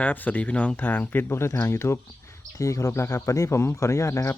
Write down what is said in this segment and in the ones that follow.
ครับสวัสดีพี่น้องทาง Facebook และทาง YouTube ที่เคารพรักครับ วันนี้ผมขออนุญาตนะครับ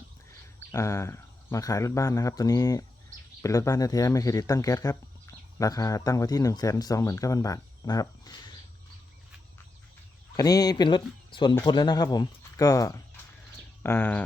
ามาขายรถบ้านนะครับ ตัวนี้เป็นรถบ้านแท้ๆไม่เคยติดตั้งแก๊สครับ ราคาตั้งไว้ที่ 1 2 9 0 0 0 บาทนะครับคันนี้เป็นรถส่วนบุคคลแล้วนะครับผมก็อ่า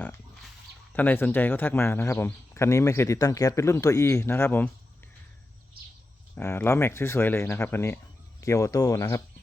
ท่านใดสนใจก็ทักมานะครับผมคันนี้ไม่เคยติดตั้งแก๊สเป็นรุ่นตัว E นะครับผมล้อแม็กซ์สวยๆเลยนะครับคันนี้เกียร์ออโต้นะครับ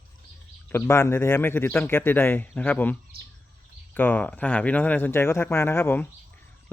รถบ้านแท้ๆไม่เคยติดตั้งแก๊สใดๆนะครับ ผม ก็ถ้าหากพี่น้องท่านใดสนใจก็ทักมานะครับผม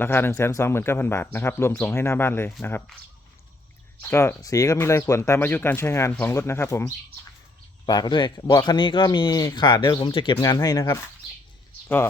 ราคา 1 2 9 0 0 0 บาทนะครับ รวมส่งให้หน้าบ้านเลยนะครับ ก็สีก็มีรอยข่วนตามอายุการใช้งานของรถนะครับ ผมฝากด้วยเบาะคันนี้ก็มีขาดเดี๋ยวผมจะเก็บงานให้นะครับ ก็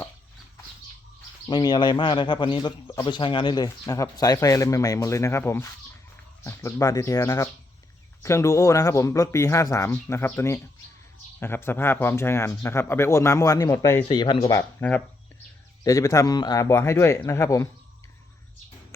ไม่มีอะไรมากเลยครับคันนี้รถเอาไปใช้งานได้เลยนะครับ สายไฟอะไรใหม่ๆหมดเลยนะครับ ผมรถบ้านแท้นะครับ เครื่องดูโอนะครับ ผมรถปี 53 นะครับ ตัวนี้ นะครับ สภาพพร้อมใช้งานนะครับ เอาไปโอนมาเมื่อวานนี้หมดไปสี่พันกว่าบาทนะครับ เดี๋ยวจะไปทำอ่าบ่อให้ด้วยนะครับ ผม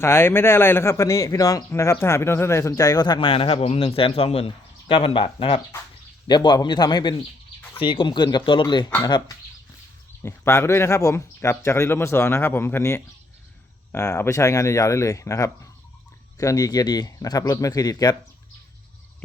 ขายไม่ได้อะไรแล้วครับคันนี้พี่น้องนะครับถ้าหากพี่น้องท่านใดสนใจก็ทักมานะครับ ผมหนึ่งแสนสองหมื่นเก้าพันบาทนะครับ เดี๋ยวบ่อผมจะทำให้เป็นสีกลมกลืนกับตัวรถเลยนะครับนี่ฝากด้วยนะครับ ผมกับจักรีรถมือสองนะครับ ผมคันนี้อ่าเอาไปใช้งานยาวๆได้เลยนะครับ เครื่องดีเกียร์ดีนะครับ รถไม่เคยติดแก๊ส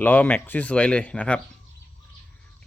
ล้อแม็กซ์สวยๆเลยนะครับ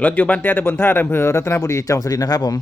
รถอยู่บ้านเตี้ยตำบลท่าอำเภอรัตนบุรีจังหวัดสุรินทร์นะครับ ผม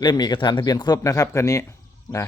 เล่มเอกสารทะเบียนครบนะครับคันนี้นะ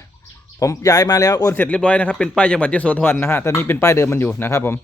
ผมย้ายมาแล้วโอนเสร็จเรียบร้อยนะครับเป็นป้ายจังหวัดยโสธรนะฮะตอนนี้เป็นป้ายเดิมมันอยู่นะครับ ผม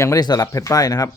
ยังไม่ได้สลับแผ่นป้ายนะครับ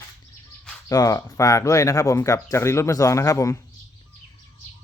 ก็ฝากด้วยนะครับ ผมกับจักรีรถมือสองนะครับ ผม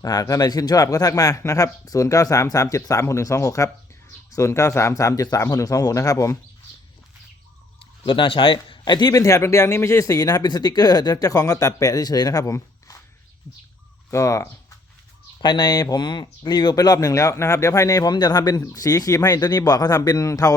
ถ้าหากท่านใดชื่นชอบก็ทักมานะครับศูนย์เก้าสามสามเจ็ดสามหกหนึ่งสองหกครับศูนย์เก้าสามสามเจ็ดสามหกหนึ่งสองหกนะครับผม รถน่าใช้ ไอ้ที่เป็นแถบแดงๆนี่ไม่ใช่สีนะครับ เป็นสติกเกอร์เจ้าของเขาตัดแปะเฉยๆนะครับ ผม ก็ภายในผมรีวิวไปรอบหนึ่งแล้วนะครับ เดี๋ยวภายในผมจะทำเป็นสีครีมให้ตัวนี้บอกเขาทำเป็นเทา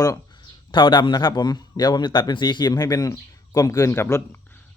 เทาดำนะครับ ผม เดี๋ยวผมจะตัดเป็นสีครีมให้เป็นกลมกลืนกับรถ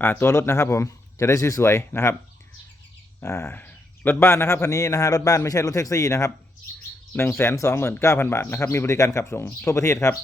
อ่าตัวรถนะครับ ผม จะได้สวยๆนะครับ อ่ารถบ้านนะครับคันนี้นะฮะรถบ้านไม่ใช่รถแท็กซี่นะครับหนึ่งแสนสองหมื่นเก้าพันบาทนะครับ มีบริการขับส่งทั่วประเทศครับ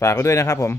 ฝากไว้ด้วยนะครับผม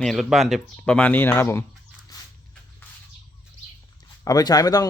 นี่รถบ้านจะประมาณนี้นะครับผม เอาไปใช้ไม่ต้อง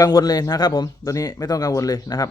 กังวลเลยนะครับ ผมตัวนี้ไม่ต้องกังวลเลยนะครับ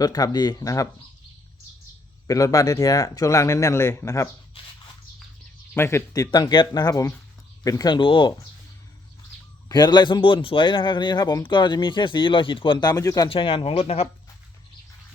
รถขับดีนะครับ เป็นรถบ้านแท้ๆช่วงล่างแน่น ๆเลยนะครับ ไม่เคยติดตั้งแก๊สนะครับ ผมเป็นเครื่องดูโอเพจอะไรสมบูรณ์สวยนะครับคันนี้นะครับ ผมก็จะมีแค่สีรอยขีดข่วนตามอายุการใช้งานของรถนะครับ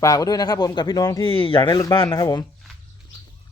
ฝากไว้ด้วยนะครับ ผมกับพี่น้องที่อยากได้รถบ้านนะครับ ผม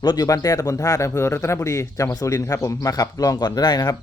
รถอยู่บ้านแต้ตำบลท่าอำเภอรัตนบุรีจังหวัดสุรินทร์ครับผมมาขับลองก่อนก็ได้นะครับ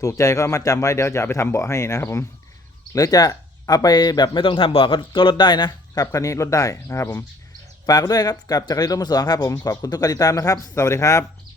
ถูกใจก็มาจำไว้เดี๋ยวจะไปทำเบาะให้นะครับผมหรือจะเอาไปแบบไม่ต้องทำเบาะก็ลดได้นะครับคันนี้ลดได้นะครับผมฝากด้วยครับกับจักรยานรถมือสองครับผมขอบคุณทุกการติดตามนะครับ สวัสดีครับ